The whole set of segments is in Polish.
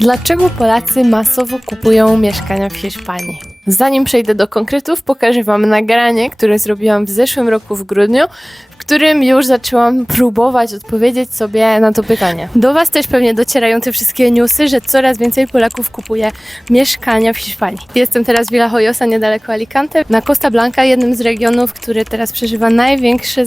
Dlaczego Polacy masowo kupują mieszkania w Hiszpanii? Zanim przejdę do konkretów, pokażę Wam nagranie, które zrobiłam w zeszłym roku w grudniu, w którym już zaczęłam próbować odpowiedzieć sobie na to pytanie. Do Was też pewnie docierają te wszystkie newsy, że coraz więcej Polaków kupuje mieszkania w Hiszpanii. Jestem teraz w Villajoyosa, niedaleko Alicante, na Costa Blanca, jednym z regionów, który teraz przeżywa największe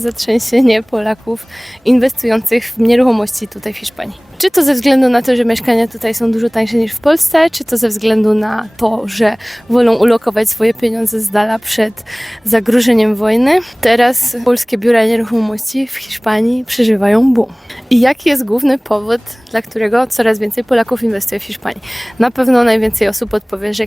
zatrzęsienie Polaków inwestujących w nieruchomości tutaj w Hiszpanii. Czy to ze względu na to, że mieszkania tutaj są dużo tańsze niż w Polsce, czy to ze względu na to, że wolą ulokować swoje pieniądze z dala przed zagrożeniem wojny. Teraz polskie biura nieruchomości w Hiszpanii przeżywają boom. I jaki jest główny powód, dla którego coraz więcej Polaków inwestuje w Hiszpanii? Na pewno najwięcej osób odpowie, że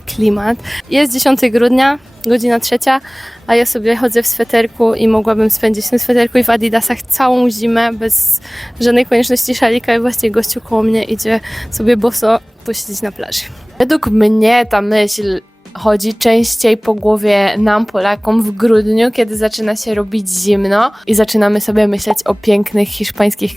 klimat. Jest 10 grudnia, godzina trzecia, a ja sobie chodzę w sweterku i mogłabym spędzić w tym sweterku i w adidasach całą zimę bez żadnej konieczności szalika i właśnie gościu koło mnie idzie sobie boso posiedzieć na plaży. Według mnie ta myśl chodzi częściej po głowie nam, Polakom, w grudniu, kiedy zaczyna się robić zimno i zaczynamy sobie myśleć o pięknych hiszpańskich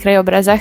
krajobrazach,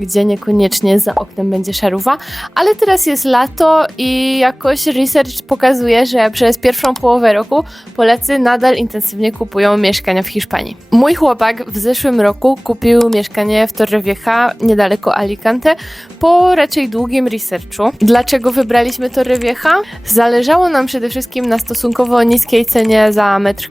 gdzie niekoniecznie za oknem będzie szaruwa. Ale teraz jest lato i jakoś research pokazuje, że przez pierwszą połowę roku Polacy nadal intensywnie kupują mieszkania w Hiszpanii. Mój chłopak w zeszłym roku kupił mieszkanie w Torrevieja, niedaleko Alicante, po raczej długim researchu. Dlaczego wybraliśmy Torrevieja? Zależało nam przede wszystkim na stosunkowo niskiej cenie za metr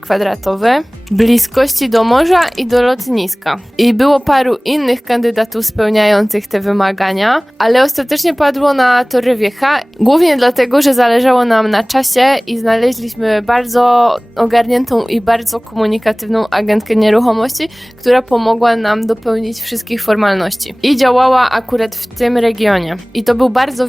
kwadratowy, bliskości do morza i do lotniska. I było paru innych kandydatów spełniających te wymagania, ale ostatecznie padło na Torrevieja, głównie dlatego, że zależało nam na czasie i znaleźliśmy bardzo ogarniętą i bardzo komunikatywną agentkę nieruchomości, która pomogła nam dopełnić wszystkich formalności. I działała akurat w tym regionie. I to był bardzo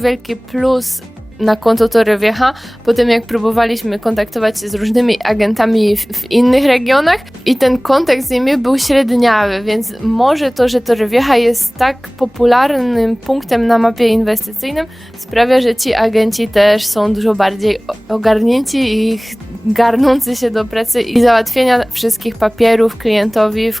wielki plus na konto Torrevieja, po tym jak próbowaliśmy kontaktować się z różnymi agentami w, w innych regionach i ten kontakt z nimi był średniawy, więc może to, że Torrevieja jest tak popularnym punktem na mapie inwestycyjnym sprawia, że ci agenci też są dużo bardziej ogarnięci i garnący się do pracy i załatwienia wszystkich papierów klientowi w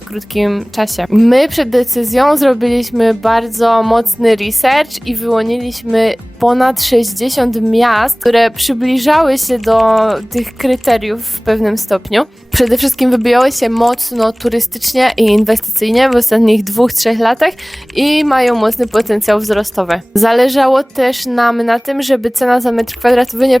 krótkim czasie. My przed decyzją zrobiliśmy bardzo mocny research i wyłoniliśmy ponad 60 miast, które przybliżały się do tych kryteriów w pewnym stopniu. Przede wszystkim wybijały się mocno turystycznie i inwestycyjnie w ostatnich dwóch, trzech latach i mają mocny potencjał wzrostowy. Zależało też nam na tym, żeby cena za metr kwadratowy nie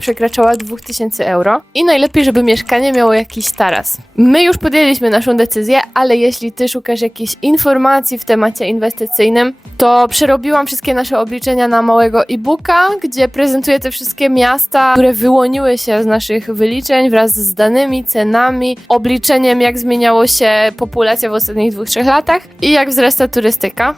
przekraczała 2000 euro i najlepiej, żeby mieszkanie miało jakiś taras. My już podjęliśmy naszą decyzję, ale jeśli ty szukasz jakichś informacji w temacie inwestycyjnym, to przerobiłam wszystkie nasze obliczenia na małego e-booka, gdzie prezentuję te wszystkie miasta, które wyłoniły się z naszych wyliczeń wraz z danymi, cenami, obliczeniem jak zmieniało się populacja w ostatnich dwóch, trzech latach i jak wzrasta turystyka.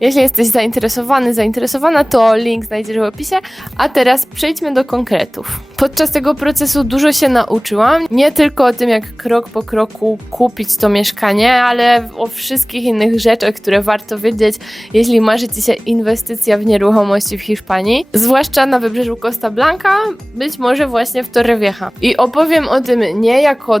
Jeśli jesteś zainteresowany, zainteresowana, to link znajdziesz w opisie. A teraz przejdźmy do konkretów. Podczas tego procesu dużo się nauczyłam, nie tylko o tym, jak krok po kroku kupić to mieszkanie, ale o wszystkich innych rzeczach, które warto wiedzieć, jeśli marzy Ci się inwestycja w nieruchomości w Hiszpanii, zwłaszcza na wybrzeżu Costa Blanca, być może właśnie w Torrevieja. I opowiem o tym nie jako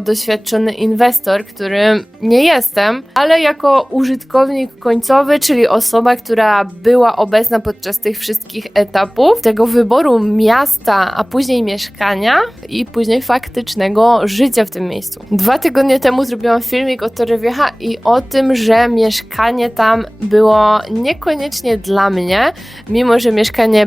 doświadczony inwestor, którym nie jestem, ale jako użytkownik końcowy, czyli osoba, która była obecna podczas tych wszystkich etapów, tego wyboru miasta, a później mieszkania i później faktycznego życia w tym miejscu. Dwa tygodnie temu zrobiłam filmik o Torrevieja i o tym, że mieszkanie tam było niekoniecznie dla mnie, mimo że mieszkanie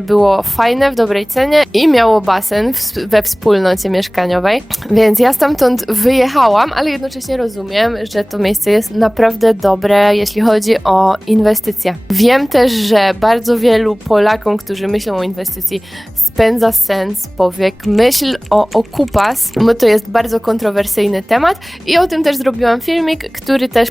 było fajne, w dobrej cenie i miało basen w, we wspólnocie mieszkaniowej. Więc ja stamtąd wyjechałam, ale jednocześnie rozumiem, że to miejsce jest naprawdę dobre, jeśli chodzi o inwestycje. Wiem też, że bardzo wielu Polakom, którzy myślą o inwestycji, spędza sens powiek myśl o okupas, bo to jest bardzo kontrowersyjny temat i o tym też zrobiłam filmik, który też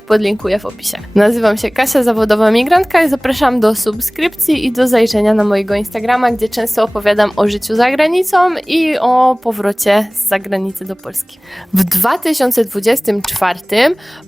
podlinkuję w opisie. Nazywam się Kasia, zawodowa migrantka i zapraszam do subskrypcji i do zajrzenia na mojego Instagrama, gdzie często opowiadam o życiu za granicą i o powrocie z zagranicy do Polski. W 2024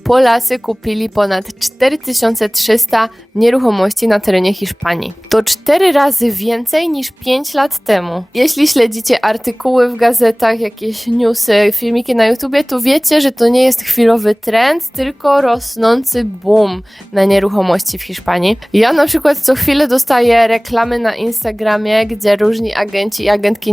Polacy kupili ponad 4300 nieruchomości na terenie Hiszpanii. To cztery razy więcej niż 5 lat temu. Jeśli śledzicie artykuły w gazetach, jakieś newsy, filmiki na YouTubie, to wiecie, że to nie jest chwilowy trend, tylko rosnący boom na nieruchomości w Hiszpanii. Ja na przykład co chwilę dostaję reklamy na Instagramie, gdzie różni agenci i agentki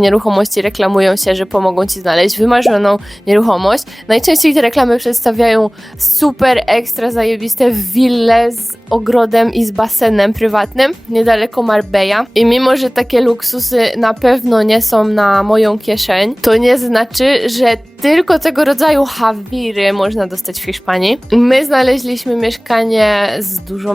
nieruchomości reklamują się, że pomogą ci znaleźć wymarzoną nieruchomość. Najczęściej te reklamy przedstawiają super ekstra zajebiste wille z ogrodem i z basenem prywatnym niedaleko Marbella. I mimo, że takie luksusy na pewno nie są na moją kieszeń, to nie znaczy, że tylko tego rodzaju hawiry można dostać w Hiszpanii. My znaleźliśmy mieszkanie z dużo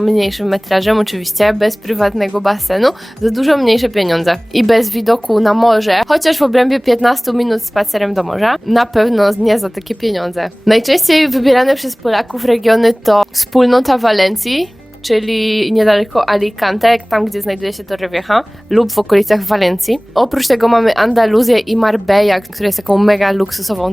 mniejszym metrażem, oczywiście, bez prywatnego basenu, za dużo mniejsze pieniądze i bez widoku na morze, chociaż w obrębie 15 minut spacerem do morza, na pewno nie za takie pieniądze. Najczęściej wybierane przez Polaków regiony to wspólnota Walencji, czyli niedaleko Alicante, tam gdzie znajduje się Torrevieja lub w okolicach Walencji. Oprócz tego mamy Andaluzję i Marbella, która jest taką mega luksusową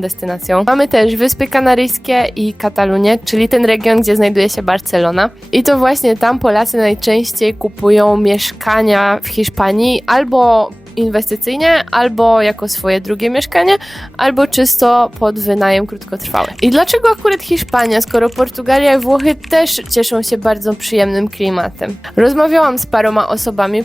destynacją. Mamy też Wyspy Kanaryjskie i Katalunię, czyli ten region, gdzie znajduje się Barcelona. I to właśnie tam Polacy najczęściej kupują mieszkania w Hiszpanii albo inwestycyjnie, albo jako swoje drugie mieszkanie, albo czysto pod wynajem krótkotrwały. I dlaczego akurat Hiszpania, skoro Portugalia i Włochy też cieszą się bardzo przyjemnym klimatem? Rozmawiałam z paroma osobami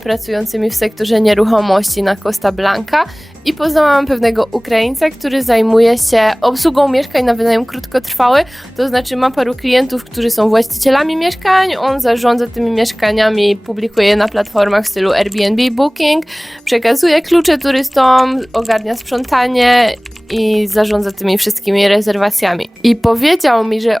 pracującymi w sektorze nieruchomości na Costa Blanca i poznałam pewnego Ukraińca, który zajmuje się obsługą mieszkań na wynajem krótkotrwały, to znaczy ma paru klientów, którzy są właścicielami mieszkań, on zarządza tymi mieszkaniami, publikuje je na platformach w stylu Airbnb, Booking, przekazuje klucze turystom, ogarnia sprzątanie i zarządza tymi wszystkimi rezerwacjami. I powiedział mi, że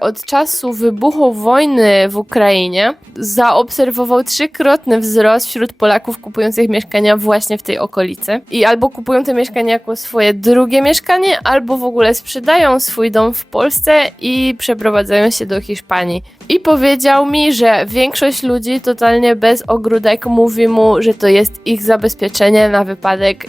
od czasu wybuchu wojny w Ukrainie zaobserwował trzykrotny wzrost wśród Polaków kupujących mieszkania właśnie w tej okolicy. I albo kupują te mieszkania jako swoje drugie mieszkanie, albo w ogóle sprzedają swój dom w Polsce i przeprowadzają się do Hiszpanii. I powiedział mi, że większość ludzi totalnie bez ogródek mówi mu, że to jest ich zabezpieczenie na wypadek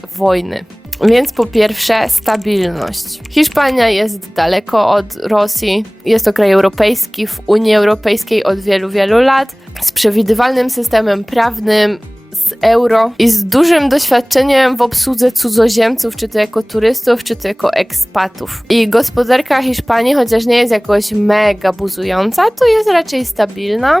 wojny. Więc po pierwsze stabilność. Hiszpania jest daleko od Rosji, jest to kraj europejski w Unii Europejskiej od wielu, wielu lat, z przewidywalnym systemem prawnym, z euro i z dużym doświadczeniem w obsłudze cudzoziemców, czy to jako turystów, czy to jako ekspatów. I gospodarka Hiszpanii, chociaż nie jest jakoś mega buzująca, to jest raczej stabilna.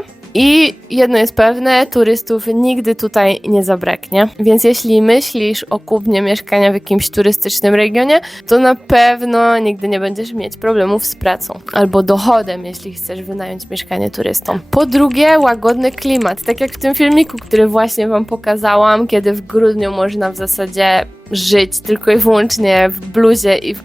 I jedno jest pewne, turystów nigdy tutaj nie zabraknie. Więc jeśli myślisz o kupnie mieszkania w jakimś turystycznym regionie, to na pewno nigdy nie będziesz mieć problemów z pracą albo dochodem, jeśli chcesz wynająć mieszkanie turystom. Po drugie, łagodny klimat. Tak jak w tym filmiku, który właśnie Wam pokazałam, kiedy w grudniu można w zasadzie żyć tylko i wyłącznie w bluzie i w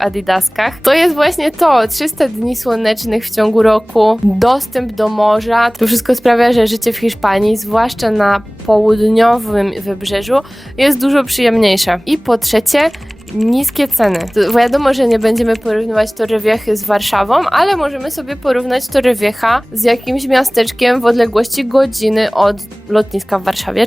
adidaskach. To jest właśnie to, 300 dni słonecznych w ciągu roku, dostęp do morza, to wszystko sprawia, że życie w Hiszpanii, zwłaszcza na południowym wybrzeżu, jest dużo przyjemniejsze. I po trzecie, niskie ceny. Wiadomo, że nie będziemy porównywać Torrewiechy z Warszawą, ale możemy sobie porównać Torrevieja z jakimś miasteczkiem w odległości godziny od lotniska w Warszawie,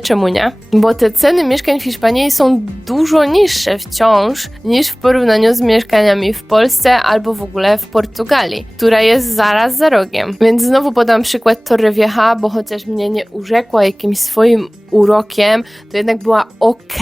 czemu nie? Bo te ceny mieszkań w Hiszpanii są dużo niższe wciąż niż w porównaniu z mieszkaniami w Polsce albo w ogóle w Portugalii, która jest zaraz za rogiem. Więc znowu podam przykład Torrevieja, bo chociaż mnie nie urzekła jakimś swoim urokiem, to jednak była ok.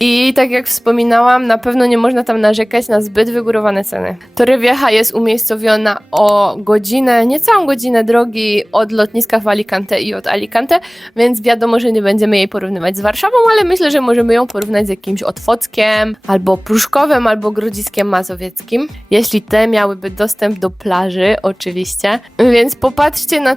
I tak jak wspominałam, na pewno nie można tam narzekać na zbyt wygórowane ceny. Torrevieja jest umiejscowiona o godzinę, niecałą godzinę drogi od lotniska w Alicante i od Alicante, więc wiadomo, że nie będziemy jej porównywać z Warszawą, ale myślę, że możemy ją porównać z jakimś Otwockiem, albo Pruszkowem, albo Grodziskiem Mazowieckim, jeśli te miałyby dostęp do plaży, oczywiście. Więc popatrzcie na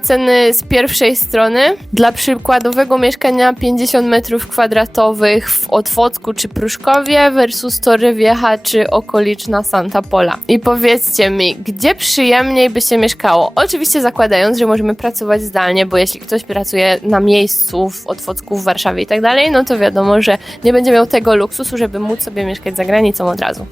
ceny z pierwszej strony. Dla przykładowego mieszkania 50 metrów kwadratowych w Otwocku czy Pruszkowie versus Torrevieja czy okoliczna Santa Pola. I powiedzcie mi, gdzie przyjemniej by się mieszkało? Oczywiście zakładając, że możemy pracować zdalnie, bo jeśli ktoś pracuje na miejscu w Otwocku, w Warszawie i tak dalej, no to wiadomo, że nie będzie miał tego luksusu, żeby móc sobie mieszkać za granicą od razu.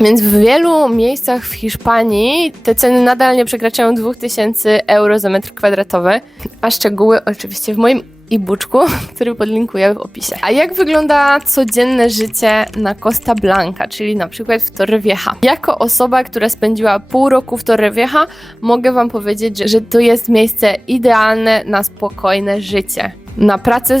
Więc w wielu miejscach w Hiszpanii te ceny nadal nie przekraczają 2000 euro za metr kwadratowy, a szczegóły oczywiście w moim i buczku, który podlinkuję w opisie. A jak wygląda codzienne życie na Costa Blanca, czyli na przykład w Torrevieja? Jako osoba, która spędziła pół roku w Torrevieja, mogę Wam powiedzieć, że, że to jest miejsce idealne na spokojne życie. Na pracę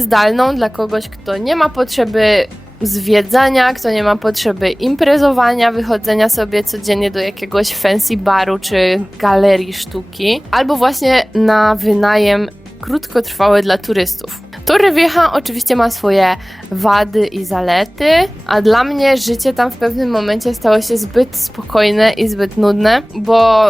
zdalną dla kogoś, kto nie ma potrzeby zwiedzania, kto nie ma potrzeby imprezowania, wychodzenia sobie codziennie do jakiegoś fancy baru czy galerii sztuki, albo właśnie na wynajem krótkotrwały dla turystów. Torrevieja oczywiście ma swoje wady i zalety, a dla mnie życie tam w pewnym momencie stało się zbyt spokojne i zbyt nudne, bo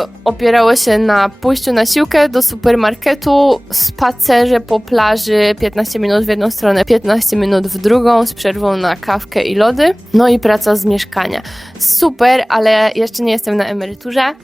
opierało się na pójściu na siłkę do supermarketu, spacerze po plaży 15 minut w jedną stronę, 15 minut w drugą z przerwą na kawkę i lody, no i praca z mieszkania. Super, ale jeszcze nie jestem na emeryturze.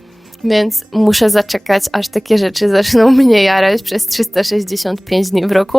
Więc muszę zaczekać, aż takie rzeczy zaczną mnie jarać przez 365 dni w roku,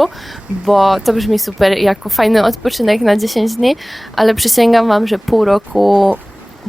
bo to brzmi super jako fajny odpoczynek na 10 dni, ale przysięgam Wam, że pół roku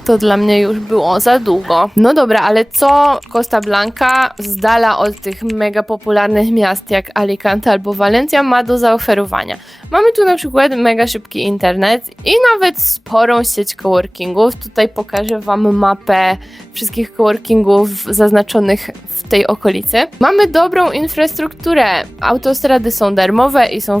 to dla mnie już było za długo. No dobra, ale co Costa Blanca z dala od tych mega popularnych miast jak Alicante albo Valencia ma do zaoferowania? Mamy tu na przykład mega szybki internet i nawet sporą sieć coworkingów. Tutaj pokażę Wam mapę wszystkich coworkingów zaznaczonych w tej okolicy. Mamy dobrą infrastrukturę. Autostrady są darmowe i są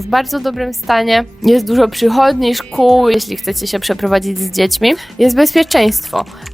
w bardzo dobrym stanie. Jest dużo przychodni, szkół, jeśli chcecie się przeprowadzić z dziećmi. Jest bezpieczeństwo.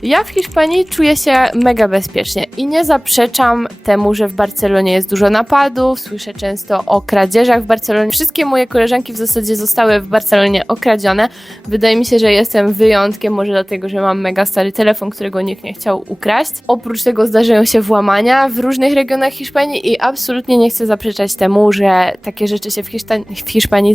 Ja w Hiszpanii czuję się mega bezpiecznie i nie zaprzeczam temu, że w Barcelonie jest dużo napadów. Słyszę często o kradzieżach w Barcelonie. Wszystkie moje koleżanki w zasadzie zostały w Barcelonie okradzione. Wydaje mi się, że jestem wyjątkiem, może dlatego, że mam mega stary telefon, którego nikt nie chciał ukraść. Oprócz tego zdarzają się włamania w różnych regionach Hiszpanii i absolutnie nie chcę zaprzeczać temu, że takie rzeczy się w, Hiszta- w Hiszpanii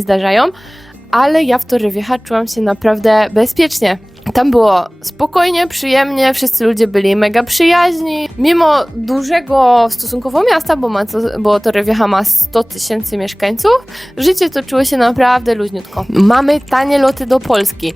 zdarzają, ale ja w Torrevieja czułam się naprawdę bezpiecznie. Tam było spokojnie, przyjemnie, wszyscy ludzie byli mega przyjaźni. Mimo dużego stosunkowo miasta, bo, ma to, bo Torrevieja ma 100 tysięcy mieszkańców, życie toczyło się naprawdę luźniutko. Mamy tanie loty do Polski.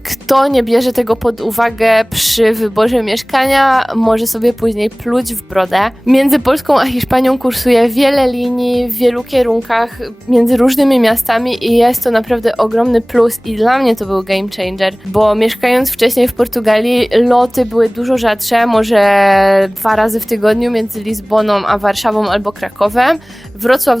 Kto nie bierze tego pod uwagę przy wyborze mieszkania, może sobie później pluć w brodę. Między Polską a Hiszpanią kursuje wiele linii w wielu kierunkach między różnymi miastami i jest to naprawdę ogromny plus i dla mnie to był game changer, bo mieszkając wcześniej w Portugalii, loty były dużo rzadsze, może dwa razy w tygodniu między Lizboną a Warszawą albo Krakowem. Wrocław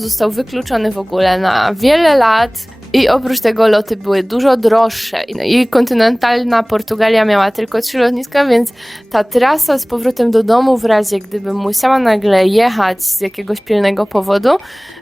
został wykluczony w ogóle na wiele lat. I oprócz tego loty były dużo droższe. I kontynentalna Portugalia miała tylko trzy lotniska, więc ta trasa z powrotem do domu, w razie gdybym musiała nagle jechać z jakiegoś pilnego powodu,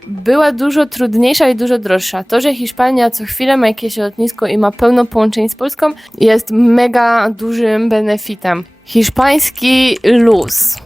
była dużo trudniejsza i dużo droższa. To, że Hiszpania co chwilę ma jakieś lotnisko i ma pełno połączeń z Polską, jest mega dużym benefitem. Hiszpański luz.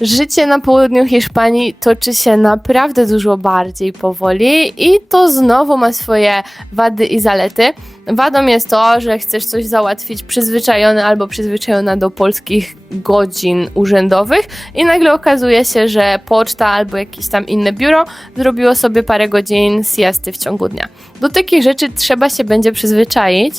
Życie na południu Hiszpanii toczy się naprawdę dużo bardziej powoli i to znowu ma swoje wady i zalety. Wadą jest to, że chcesz coś załatwić przyzwyczajony albo przyzwyczajona do polskich godzin urzędowych i nagle okazuje się, że poczta albo jakieś tam inne biuro zrobiło sobie parę godzin siesty w ciągu dnia. Do takich rzeczy trzeba się będzie przyzwyczaić,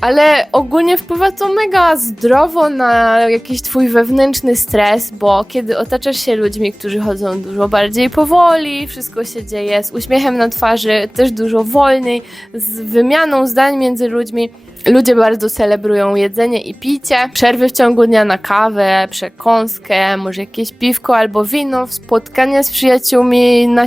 ale ogólnie wpływa to mega zdrowo na jakiś twój wewnętrzny stres, bo kiedy otaczasz się ludźmi, którzy chodzą dużo bardziej powoli, wszystko się dzieje z uśmiechem na twarzy, też dużo wolniej, z wymianą zdań między ludźmi, Ludzie bardzo celebrują jedzenie i picie, przerwy w ciągu dnia na kawę, przekąskę, może jakieś piwko albo wino, spotkania z przyjaciółmi na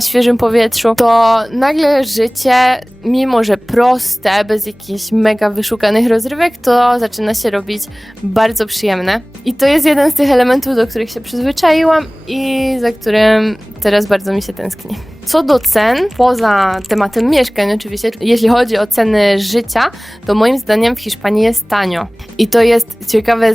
świeżym powietrzu. To nagle życie, mimo że proste, bez jakichś mega wyszukanych rozrywek, to zaczyna się robić bardzo przyjemne. I to jest jeden z tych elementów, do których się przyzwyczaiłam i za którym teraz bardzo mi się tęskni. Co do cen, poza tematem mieszkań oczywiście, jeśli chodzi o ceny życia, to moim zdaniem w Hiszpanii jest tanio. I to jest ciekawe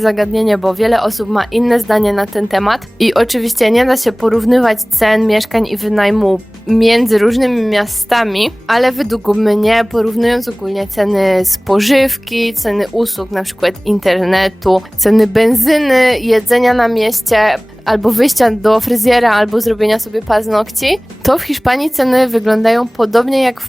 zagadnienie, bo wiele osób ma inne zdanie na ten temat i oczywiście nie da się porównywać cen mieszkań i wynajmu między różnymi miastami, ale według mnie, porównując ogólnie ceny spożywki, ceny usług, na przykład internetu, ceny benzyny, jedzenia na mieście, albo wyjścia do fryzjera, albo zrobienia sobie paznokci, to w Hiszpanii ceny wyglądają podobnie jak w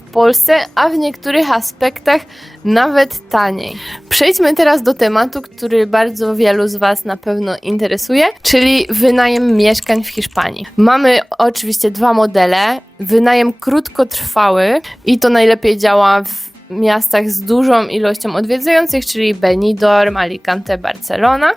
Polsce, a w niektórych aspektach nawet taniej. Przejdźmy teraz do tematu, który bardzo wielu z Was na pewno interesuje, czyli wynajem mieszkań w Hiszpanii. Mamy oczywiście dwa modele. Wynajem krótkotrwały i to najlepiej działa w miastach z dużą ilością odwiedzających, czyli Benidorm, Alicante, Barcelona.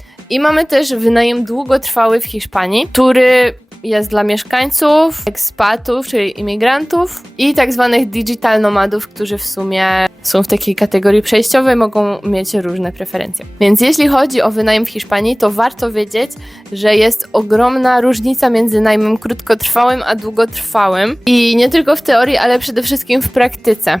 I mamy też wynajem długotrwały w Hiszpanii, który jest dla mieszkańców, ekspatów, czyli imigrantów i tak zwanych digital nomadów, którzy w sumie są w takiej kategorii przejściowej, mogą mieć różne preferencje. Więc jeśli chodzi o wynajem w Hiszpanii, to warto wiedzieć, że jest ogromna różnica między najmem krótkotrwałym a długotrwałym. I nie tylko w teorii, ale przede wszystkim w praktyce.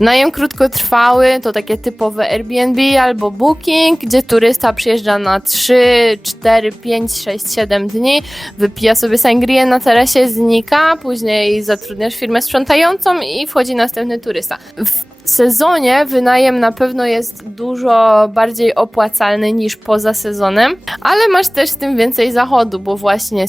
Najem krótkotrwały to takie typowe Airbnb albo Booking, gdzie turysta przyjeżdża na 3, 4, 5, 6, 7 dni, wypija sobie sangrię na tarasie, znika, później zatrudniasz firmę sprzątającą i wchodzi następny turysta. W sezonie wynajem na pewno jest dużo bardziej opłacalny niż poza sezonem, ale masz też tym więcej zachodu, bo właśnie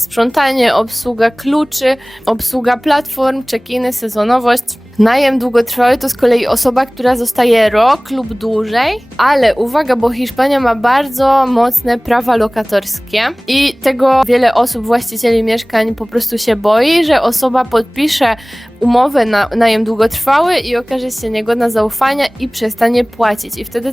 sprzątanie, obsługa kluczy, obsługa platform, check-iny, sezonowość. Najem długotrwały to z kolei osoba, która zostaje rok lub dłużej, ale uwaga, bo Hiszpania ma bardzo mocne prawa lokatorskie i tego wiele osób, właścicieli mieszkań po prostu się boi, że osoba podpisze umowę na najem długotrwały i okaże się niegodna zaufania i przestanie płacić. I wtedy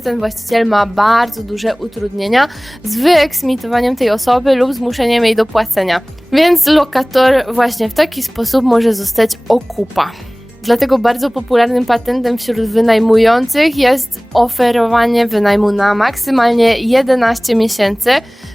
ten właściciel ma bardzo duże utrudnienia z wyeksmitowaniem tej osoby lub zmuszeniem jej do płacenia. Więc lokator właśnie w taki sposób może zostać okupa. Dlatego bardzo popularnym patentem wśród wynajmujących jest oferowanie wynajmu na maksymalnie 11 miesięcy,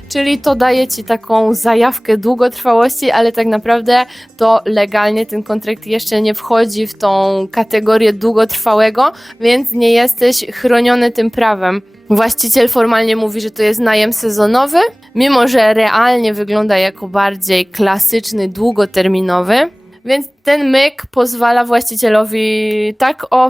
czyli to daje ci taką zajawkę długotrwałości, ale tak naprawdę to legalnie ten kontrakt jeszcze nie wchodzi w tą kategorię długotrwałego, więc nie jesteś chroniony tym prawem. Właściciel formalnie mówi, że to jest najem sezonowy, mimo że realnie wygląda jako bardziej klasyczny, długoterminowy. Więc ten myk pozwala właścicielowi tak o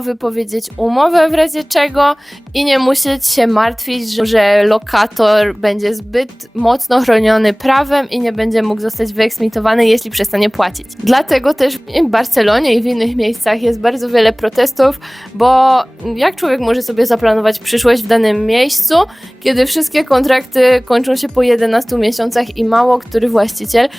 wypowiedzieć umowę w razie czego i nie musieć się martwić, że, lokator będzie zbyt mocno chroniony prawem i nie będzie mógł zostać wyeksmitowany, jeśli przestanie płacić. Dlatego też w Barcelonie i w innych miejscach jest bardzo wiele protestów, bo jak człowiek może sobie zaplanować przyszłość w danym miejscu, kiedy wszystkie kontrakty kończą się po 11 miesiącach i mało który właściciel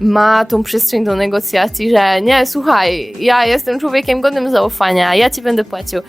ma tą przestrzeń do negocjacji, że nie, słuchaj, ja jestem człowiekiem godnym zaufania, ja ci będę płacił.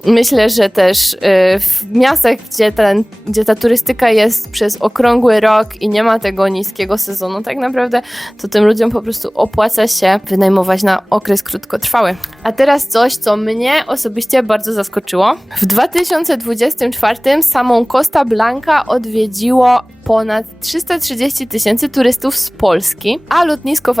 Myślę, że też y, w miastach, gdzie, ten, gdzie ta turystyka jest przez okrągły rok i nie ma tego niskiego sezonu, tak naprawdę to tym ludziom po prostu opłaca się wynajmować na okres krótkotrwały. A teraz coś, co mnie osobiście bardzo zaskoczyło. W 2024 samą Costa Blanca odwiedziło ponad 330 tysięcy turystów z Polski, a lotnisko w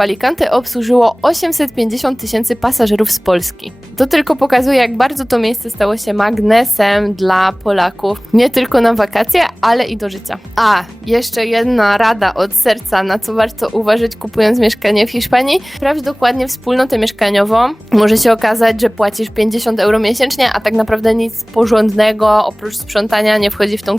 Alicante obsłużyło 850 tysięcy pasażerów z Polski. To tylko pokazuje, jak bardzo to miejsce stało się magnesem dla Polaków, nie tylko na wakacje, ale i do życia. A, jeszcze jedna rada od serca, na co warto uważać kupując mieszkanie w Hiszpanii. Sprawdź dokładnie wspólnotę mieszkaniową. Może się okazać, że płacisz 50 euro miesięcznie, a tak naprawdę nic porządnego oprócz sprzątania nie wchodzi w tą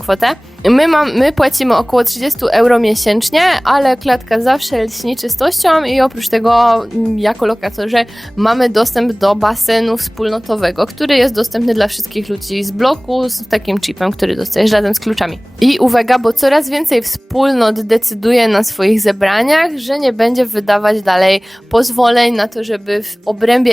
kwotę. My, mam, my płacimy około 30 euro miesięcznie, ale klatka zawsze lśni czystością i oprócz tego mm, jako lokatorzy mamy dostęp do basenu wspólnotowego, który jest dostępny dla wszystkich ludzi z bloku z takim chipem, który dostajesz razem z kluczami. I uwaga, bo coraz więcej wspólnot decyduje na swoich zebraniach, że nie będzie wydawać dalej pozwoleń na to, żeby w obrębie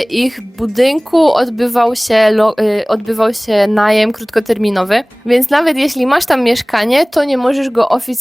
ich budynku odbywał się, y, odbywał się najem krótkoterminowy. Więc nawet jeśli masz tam mieszkanie, to nie możesz go oficjalnie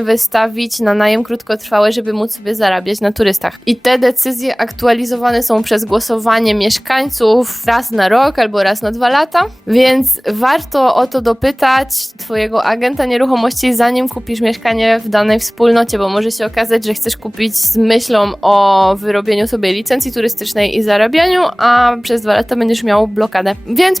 wystawić na najem krótkotrwały, żeby móc sobie zarabiać na turystach. I te decyzje aktualizowane są przez głosowanie mieszkańców raz na rok albo raz na dwa lata, więc warto o to dopytać Twojego agenta nieruchomości, zanim kupisz mieszkanie w danej wspólnocie, bo może się okazać, że chcesz kupić z myślą o wyrobieniu sobie licencji turystycznej i zarabianiu, a przez dwa lata będziesz miał blokadę. Więc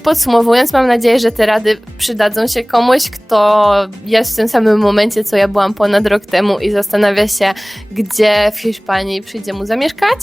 podsumowując, mam nadzieję, że te rady przydadzą się komuś, kto jest w tym samym momencie co ja byłam ponad rok temu i zastanawia się, gdzie w Hiszpanii przyjdzie mu zamieszkać.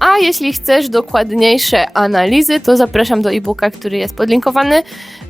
A jeśli chcesz dokładniejsze analizy, to zapraszam do e-booka, który jest podlinkowany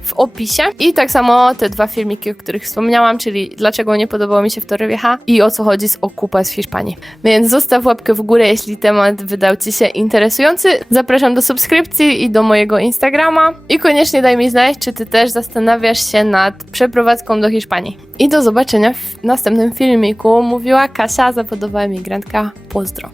w opisie. I tak samo te dwa filmiki, o których wspomniałam, czyli dlaczego nie podobało mi się w Torrevieja i o co chodzi z Okupas w Hiszpanii. Więc zostaw łapkę w górę, jeśli temat wydał Ci się interesujący. Zapraszam do subskrypcji i do mojego Instagrama. I koniecznie daj mi znać, czy Ty też zastanawiasz się nad przeprowadzką do Hiszpanii. I do zobaczenia w następnym filmiku. Mówiła Kasia, zawodowa emigrantka. Pozdro.